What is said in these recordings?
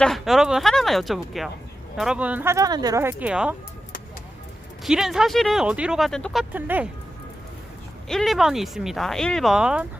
자, 여러분 하나만 여쭤볼게요. 여러분 하자는 대로 할게요. 길은 사실은 어디로 가든 똑같은데 1, 2번이 있습니다. 1번.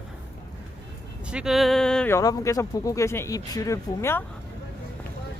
지금 여러분께서 보고 계신 이 뷰를 보면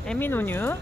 에미노뉴로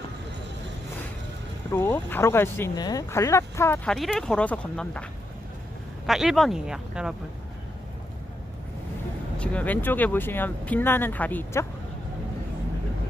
바로 갈 수 있는 갈라타 다리를 걸어서 건넌다. 가 1번이에요, 여러분. 지금 왼쪽에 보시면 빛나는 다리 있죠?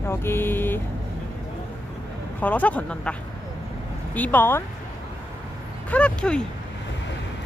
여기 걸어서 건넌다. 2번 카라큐이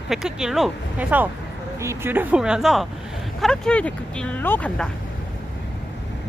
데크길로 해서 이 뷰를 보면서 카라큐이 데크길로 간다.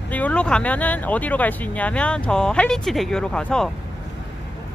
근데 여기로 가면은 어디로 갈 수 있냐면 저 할리치 대교로 가서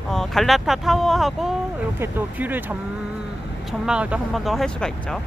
어, 갈라타 타워하고 이렇게 또 뷰를 점, 전망을 또 한 번 더 할 수가 있죠.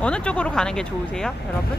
어느 쪽으로 가는 게 좋으세요, 여러분?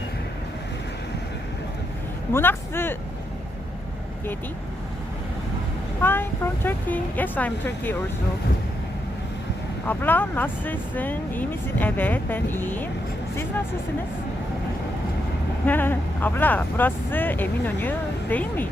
문학스 예디? Hi, from Turkey. Yes, I'm Turkey also. Abla nasılsın? İyi misin? Evet, ben iyiyim. Siz nasılsınız? Abla, burası Eminönü değil mi?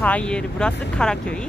Hayır, burası Karaköy.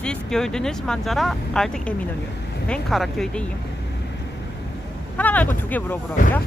Siz gördüğünüz manzara artık Eminönü. Ben Karaköy'deyim. 하나 말고 두 개 물어보라고요?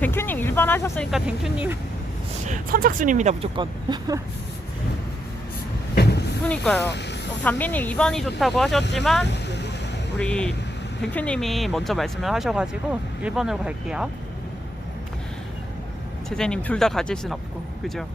댕큐님 1번 하셨으니까 댕큐님 선착순입니다 무조건 그러니까요. 어, 담비님 2번이 좋다고 하셨지만 우리 댕큐님이 먼저 말씀을 하셔가지고 1번으로 갈게요. 제재님 둘 다 가질 순 없고 그죠?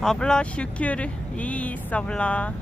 아블라 슈큐르 이 사블라.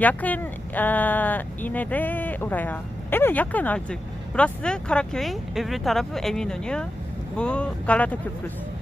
약은 어, 이네데 오라야. 에베 약은 알지 브라스 카라큐이 에브리 타라프 에미누뉴 무 갈라타 큐프루스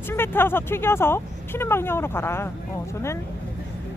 침 뱉어서 튀겨서 튀는 방향으로 가라 어, 저는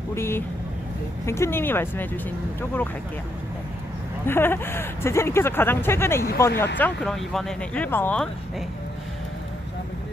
우리 뱅큐님이 말씀해주신 쪽으로 갈게요 네. 제재님께서 가장 최근에 2번이었죠? 그럼 이번에는 1번 네.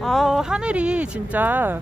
아 하늘이 진짜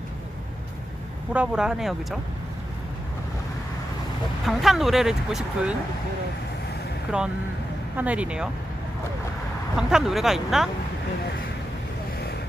보라보라 하네요 그죠? 방탄 노래를 듣고 싶은 그런 하늘이네요. 방탄 노래가 있나?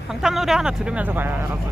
방탄 노래 하나 들으면서 가요, 여러분.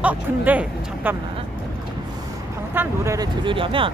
어, 근데 잠깐만. 방탄 노래를 들으려면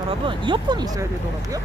여러분 이어폰이 있어야 되더라고요.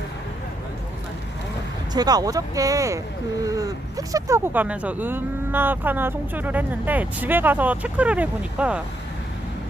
제가 어저께 그 택시 타고 가면서 음악 하나 송출을 했는데 집에 가서 체크를 해보니까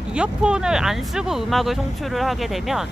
이어폰을 안 쓰고 음악을 송출을 하게 되면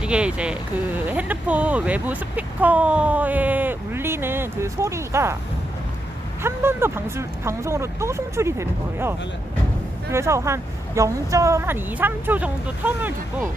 이게 이제 그 핸드폰 외부 스피커에 울리는 그 소리가 한 번 더 방송으로 또 송출이 되는 거예요. 그래서 한 0.2, 3초 정도 텀을 두고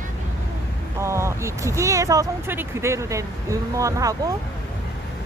어, 이 기기에서 송출이 그대로 된 음원하고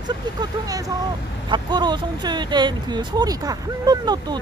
스피커 통해서 밖으로 송출된 그 소리가 한 번 더 또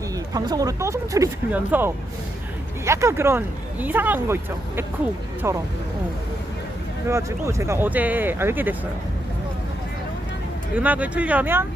이 방송으로 또 송출이 되면서 약간 그런 이상한 거 있죠. 에코처럼. 어. 그래가지고 제가 어제 알게 됐어요. 음악을 틀려면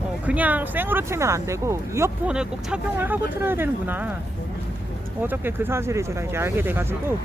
어, 그냥 생으로 틀면 안 되고 이어폰을 꼭 착용을 하고 틀어야 되는구나. 어저께 그 사실을 제가 이제 알게 돼가지고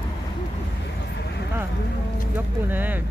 제가 이어폰을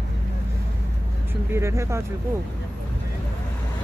준비를 해가지고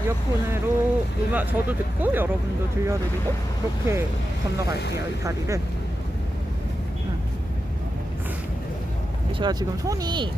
이어폰으로 음악 저도 듣고 여러분도 들려드리고 그렇게 건너갈게요 이 다리를 음. 제가 지금 손이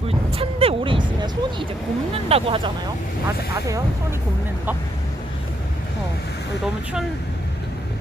물 찬데 오래 있으면 손이 이제 곱는다고 하잖아요 아세, 아세요? 손이 곱는 거? 어, 너무 추운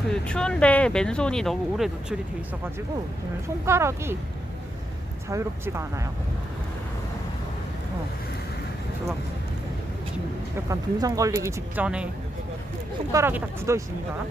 그 추운데 맨손이 너무 오래 노출이 돼 있어가지고 손가락이 자유롭지가 않아요 어. 막 약간 동상 걸리기 직전에 손가락이 다 굳어 있습니다.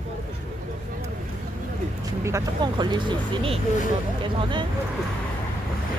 준비가 조금 걸릴 수 있으니 여러분께서는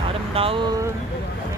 아름다운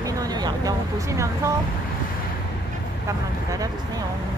피노뉴 야경 보시면서 잠깐만 기다려주세요.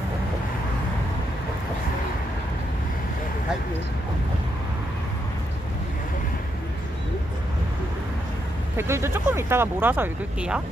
댓글도 조금 이따가 몰아서 읽을게요.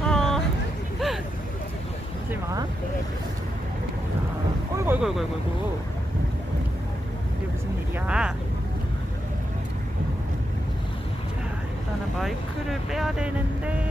아, 잠시만. 어이구, 어이구, 어이구, 어이구. 자, 일단은 마이크를 빼야 되는데.